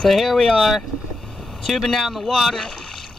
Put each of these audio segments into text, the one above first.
So here we are, tubing down the water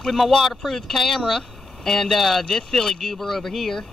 with my waterproof camera and uh, this silly goober over here.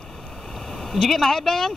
Did you get my headband?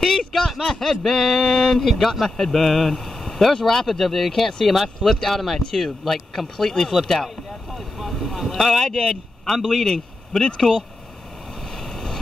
He's got my headband. He got my headband. There's rapids over there. You can't see them. I flipped out of my tube, like completely flipped out. Oh, I did. I'm bleeding, but it's cool.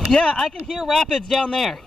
Yeah, I can hear rapids down there.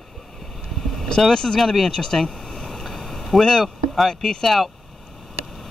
So this is gonna be interesting. Woohoo. All right, peace out.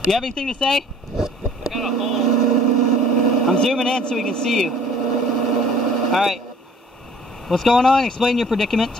You have anything to say? I got a hole. I'm zooming in so we can see you. All right. What's going on? Explain your predicament.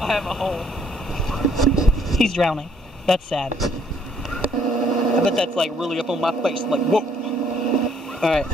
I have a hole. He's drowning. That's sad. I bet that's like really up on my face, like whoa. All right.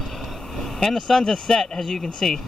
And the sun's has set, as you can see.